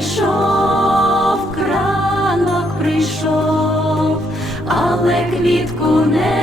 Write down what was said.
прийшов, кранок прийшов, але квітку не